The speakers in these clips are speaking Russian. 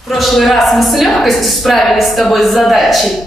В прошлый раз мы с легкостью справились с тобой с задачей.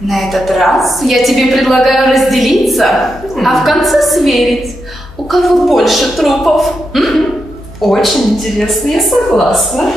На этот раз я тебе предлагаю разделиться, а в конце сверить, у кого больше трупов. М? Очень интересно, я согласна.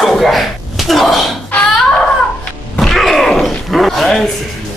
Сука! Нравится тебе?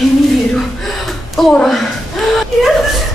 Я не верю. Лора. Yes.